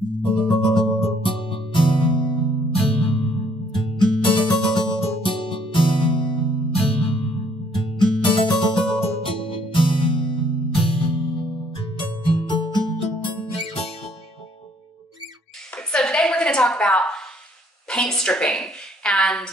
So today we're going to talk about paint stripping. And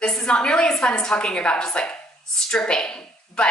this is not nearly as fun as talking about just like stripping, but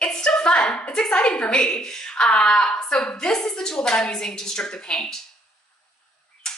it's still fun. It's exciting for me. Uh, so this is the tool that I'm using to strip the paint.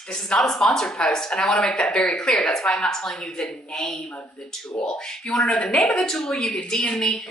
This is not a sponsored post, and I want to make that very clear. That's why I'm not telling you the name of the tool. If you want to know the name of the tool, you can DM me.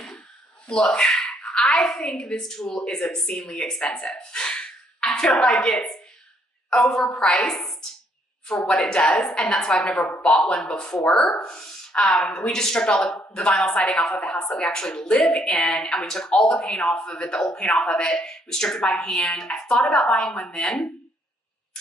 Look, I think this tool is obscenely expensive. I feel like it's overpriced for what it does, and that's why I've never bought one before. Um, we just stripped all the, the, vinyl siding off of the house that we actually live in, and we took all the paint off of it, the old paint off of it. We stripped it by hand. I thought about buying one then,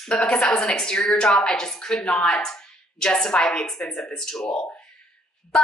but because that was an exterior job, I just could not justify the expense of this tool. But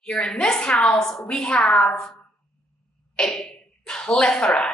here in this house, we have a plethora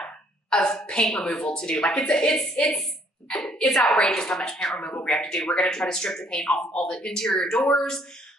of paint removal to do. Like it's it's it's it's outrageous how much paint removal we have to do. We're going to try to strip the paint off all the interior doors,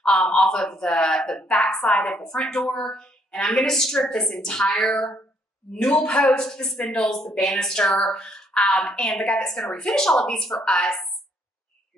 um, off of the the back side of the front door, and I'm going to strip this entire newel post, the spindles, the banister, um, and the guy that's going to refinish all of these for us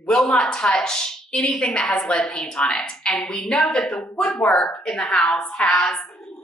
will not touch anything that has lead paint on it. And we know that the woodwork in the house has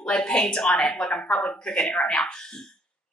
lead paint on it. Look, I'm probably cooking it right now.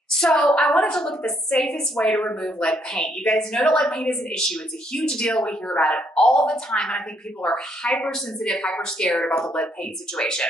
So I wanted to look at the safest way to remove lead paint. You guys know that lead paint is an issue. It's a huge deal. We hear about it all the time. And I think people are hypersensitive, hyper scared about the lead paint situation.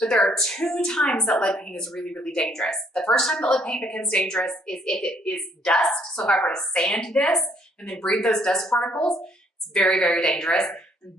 But there are two times that lead paint is really, really dangerous. The first time that lead paint becomes dangerous is if it is dust. So if I were to sand this and then breathe those dust particles, it's very, very dangerous.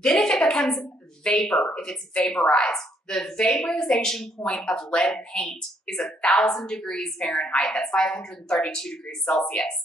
Then if it becomes vapor, if it's vaporized, the vaporization point of lead paint is a thousand degrees Fahrenheit. That's 532 degrees Celsius.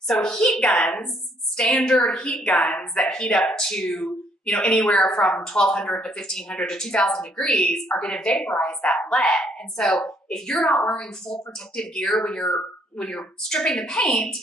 So heat guns, standard heat guns that heat up to you know, anywhere from 1200 to 1500 to 2000 degrees are going to vaporize that lead. And so if you're not wearing full protective gear when you're, when you're stripping the paint,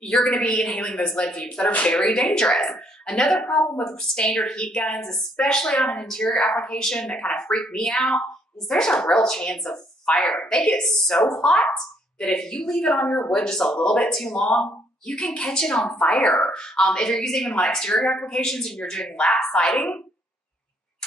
you're going to be inhaling those lead fumes that are very dangerous. Another problem with standard heat guns, especially on an interior application that kind of freak me out, is there's a real chance of fire. They get so hot that if you leave it on your wood just a little bit too long, you can catch it on fire. Um, if you're using them on exterior applications and you're doing lap siding,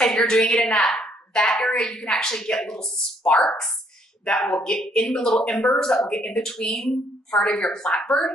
if you're doing it in that, that area, you can actually get little sparks that will get in the little embers that will get in between part of your clapboard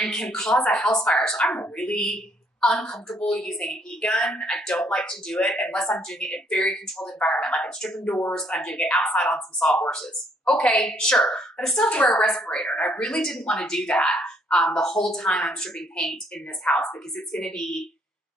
and can cause a house fire. So I'm really uncomfortable using a heat gun. I don't like to do it unless I'm doing it in a very controlled environment, like I'm stripping doors, and I'm doing it outside on some sawhorses. Okay, sure. But I still have to wear a respirator, and I really didn't want to do that um, the whole time I'm stripping paint in this house because it's going to be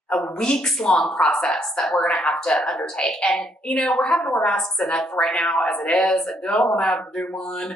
a weeks long process that we're going to have to undertake. And, you know, we're having to wear masks enough right now as it is. I don't want to have to do one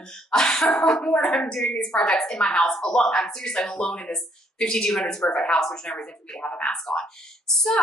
when I'm doing these projects in my house alone. I'm seriously, I'm alone in this 5,200 square foot house. There's no reason for me to have a mask on. So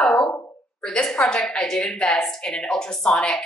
for this project, I did invest in an ultrasonic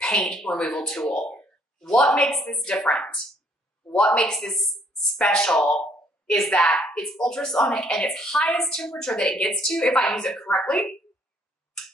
paint removal tool. What makes this different? What makes this special is that it's ultrasonic and its highest temperature that it gets to, if I use it correctly,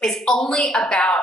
is only about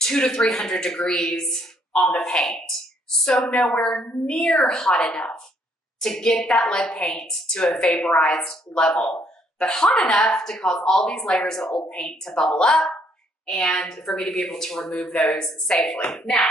two to 300 degrees on the paint. So nowhere near hot enough to get that lead paint to a vaporized level, but hot enough to cause all these layers of old paint to bubble up and for me to be able to remove those safely. Now,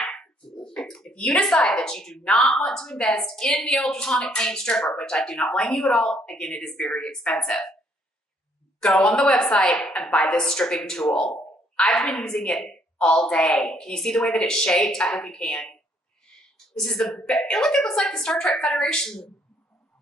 you decide that you do not want to invest in the ultrasonic paint stripper, which I do not blame you at all, again, it is very expensive, go on the website and buy this stripping tool. I've been using it all day. Can you see the way that it's shaped? I hope you can. This is the, look, it looks like the Star Trek Federation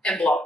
emblem.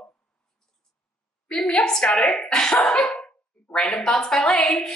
Beam me up, Scotty. Random thoughts by Laine.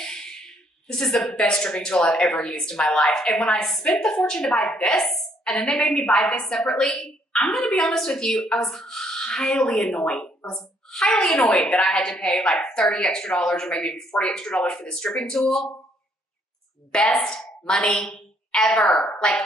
This is the best stripping tool I've ever used in my life. And when I spent the fortune to buy this, and then they made me buy this separately, I'm gonna be honest with you, I was highly annoyed. I was highly annoyed that I had to pay like 30 extra dollars or maybe 40 extra dollars for the stripping tool. Best money ever. Like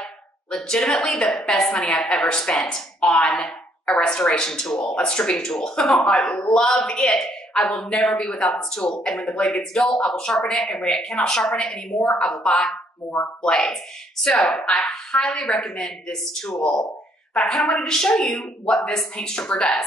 legitimately the best money I've ever spent on a restoration tool, a stripping tool. I love it. I will never be without this tool. And when the blade gets dull, I will sharpen it. And when I cannot sharpen it anymore, I will buy more blades. So I highly recommend this tool, but I kind of wanted to show you what this paint stripper does.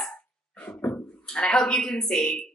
And I hope you can see.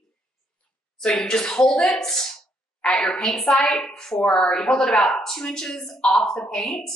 So you just hold it at your paint site for, you hold it about two inches off the paint.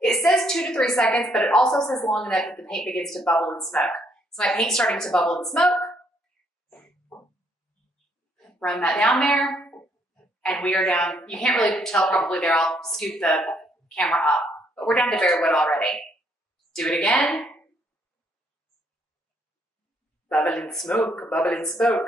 It says two to three seconds, but it also says long enough that the paint begins to bubble and smoke. So my paint's starting to bubble and smoke. Run that down there, and we are down, you can't really tell probably there, I'll scoot the camera up, but we're down to bare wood already. Do it again. Bubbling smoke, bubbling smoke.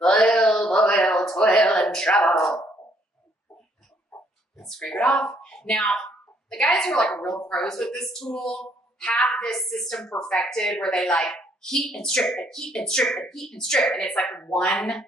Boil, boil, toil, and trouble. Scrape it off. Now, the guys who are like real pros with this tool have this system perfected where they like heat and strip and heat and strip and heat and strip, and it's like one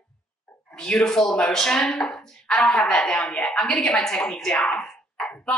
beautiful motion. I don't have that down yet. I'm gonna get my technique down. But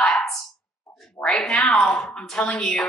right now, I'm telling you,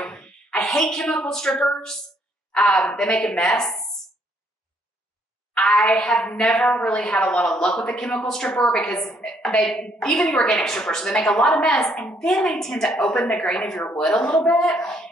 I hate chemical strippers. Um, they make a mess. I have never really had a lot of luck with a chemical stripper because they, even the organic stripper, so they make a lot of mess and then they tend to open the grain of your wood a little bit.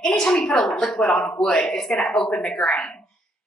Anytime you put a liquid on wood, it's going to open the grain.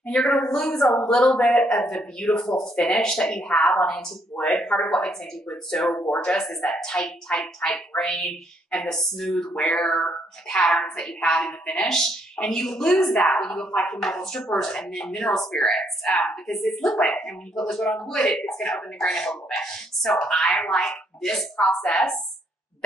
And you're to lose a little bit of the beautiful finish that you have on antique wood. Part of what makes antique wood so gorgeous is that tight, tight, tight grain and the smooth wear patterns that you have in the finish. And you lose that when you apply chemical strippers and then mineral spirits um, because it's liquid. And when you put liquid on the wood, it, it's to open the grain up a little bit. So I like this process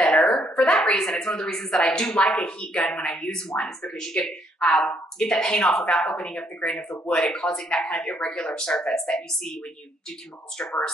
better for that reason. It's one of the reasons that I do like a heat gun when I use one is because you can um, get that paint off without opening up the grain of the wood and causing that kind of irregular surface that you see when you do chemical strippers.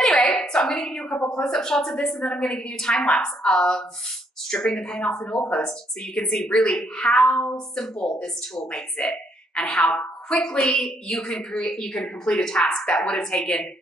Anyway, so I'm going to give you a couple close-up shots of this and then I'm going to give you a time lapse of stripping the paint off the newel post so you can see really how simple this tool makes it and how quickly you can create, you can complete a task that would have taken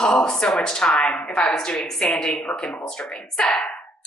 oh, so much time if I was doing sanding or chemical stripping. So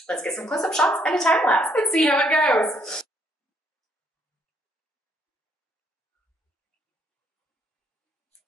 let's get some close-up shots and a time lapse and see how it goes.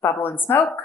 Bubble and smoke.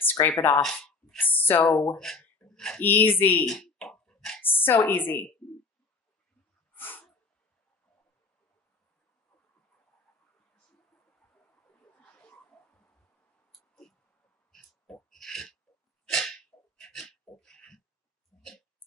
Scrape it off. So easy. So easy.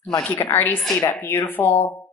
Look, you can already see that beautiful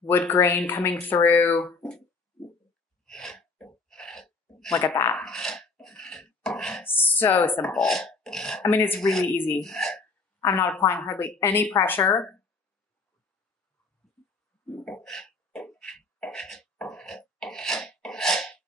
wood grain coming through. Look at that. So simple. I mean, it's really easy. I'm not applying hardly any pressure.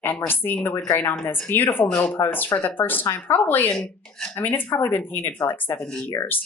And we're seeing the wood grain on this beautiful newel post for the first time, probably in, I mean, it's probably been painted for like 70 years.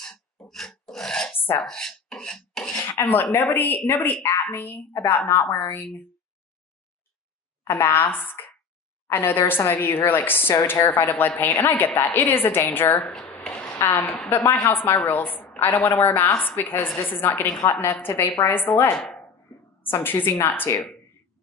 So, and look, nobody, nobody at me about not wearing a mask. I know there are some of you who are like so terrified of lead paint, and I get that. It is a danger. Um, but my house, my rules. I don't want to wear a mask because this is not getting hot enough to vaporize the lead. So I'm choosing not to.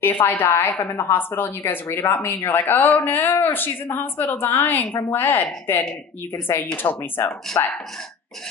If I die, if I'm in the hospital and you guys read about me and you're like, oh no, she's in the hospital dying from lead, then you can say you told me so. But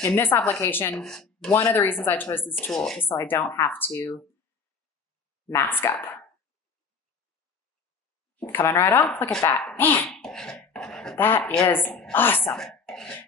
in this application, one of the reasons I chose this tool is so I don't have to mask up. Coming right off, look at that. Man, that is awesome.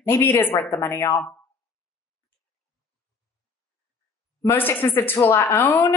Maybe it is worth the money, y'all. Most expensive tool I own,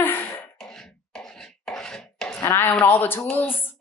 and I own all the tools,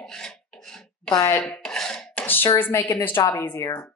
but sure is making this job easier.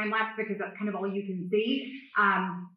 Time lapse because that's kind of all you can see. Um,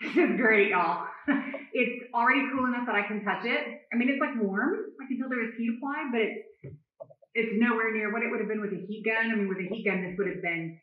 This is great, y'all. it's already cool enough that I can touch it. I mean, it's like warm. I can tell there is heat applied, but it's it's nowhere near what it would have been with a heat gun. I mean, with a heat gun, this would have been.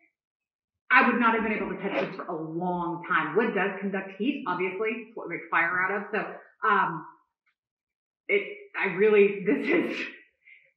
I would not have been able to touch this for a long time. Wood does conduct heat, obviously. It's what we make fire out of. So, um, it. I really. This is.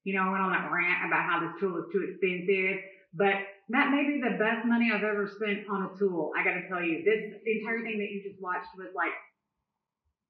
You know, I went on that rant about how this tool is too expensive, but that may be the best money I've ever spent on a tool. I got to tell you, this entire thing that you just watched was like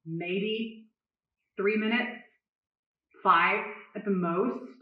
maybe three minutes, five at the most.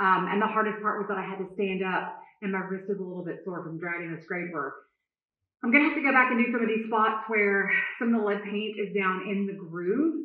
Um, and the hardest part was that I had to stand up and my wrist is a little bit sore from dragging the scraper. I'm gonna have to go back and do some of these spots where some of the lead paint is down in the groove.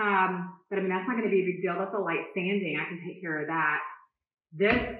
Um, but I mean, that's not gonna be a big deal. That's a light sanding. I can take care of that. This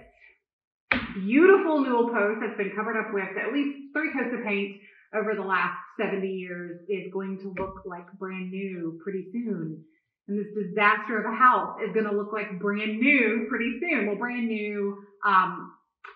beautiful newel post that's been covered up with at least three coats of paint over the last 70 years is going to look like brand new pretty soon. And this disaster of a house is going to look like brand new pretty soon. Well, brand new, um,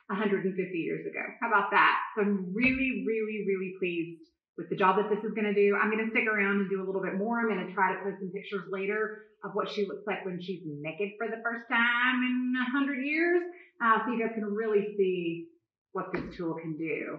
150 years ago. How about that? So I'm really, really, really pleased with the job that this is going to do. I'm going to stick around and do a little bit more. I'm going to try to post some pictures later of what she looks like when she's naked for the first time in a 100 years uh, so you guys can really see what this tool can do.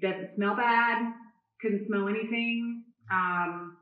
Doesn't smell bad, couldn't smell anything, um,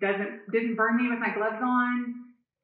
doesn't, didn't burn me with my gloves on,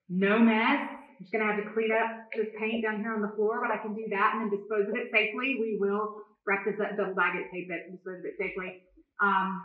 no mess. I'm just gonna have to clean up this paint down here on the floor, but I can do that and then dispose of it safely. We will this up, double bag it, tape it, dispose of it safely. Um,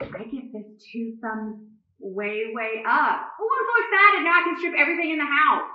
I give this two thumbs way, way up. Oh, I'm so excited. Now I can strip everything in the house.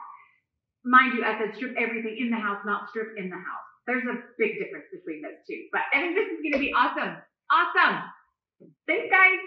Mind you, I said strip everything in the house, not strip in the house. There's a big difference between those two. But I think this is going to be awesome. Awesome. Thanks, guys.